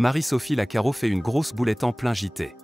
Marie-Sophie Lacaro fait une grosse boulette en plein JT.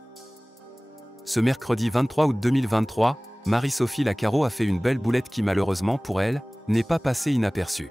Ce mercredi 23 août 2023, Marie-Sophie Lacaro a fait une belle boulette qui malheureusement pour elle, n'est pas passée inaperçue.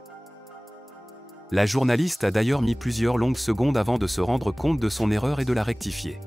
La journaliste a d'ailleurs mis plusieurs longues secondes avant de se rendre compte de son erreur et de la rectifier.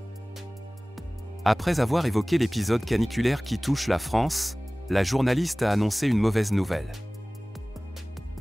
Après avoir évoqué l'épisode caniculaire qui touche la France, la journaliste a annoncé une mauvaise nouvelle.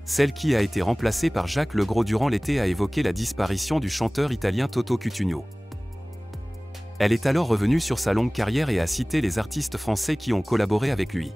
Celle qui a été remplacée par Jacques Legros durant l'été a évoqué la disparition du chanteur italien Toto Cutugno. Elle est alors revenue sur sa longue carrière et a cité les artistes français qui ont collaboré avec lui.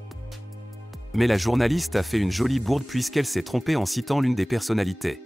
Mais la journaliste a fait une jolie bourde puisqu'elle s'est trompée en citant l'une des personnalités.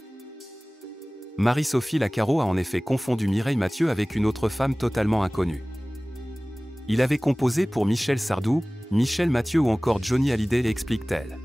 Marie-Sophie Lacaro a en effet confondu Mireille Mathieu avec une autre femme totalement inconnue. Il avait composé pour Michel Sardou, Michel Mathieu ou encore Johnny Hallyday l'explique-t-elle.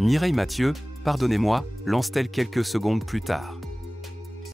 Mireille Mathieu, pardonnez-moi, lance-t-elle quelques secondes plus tard.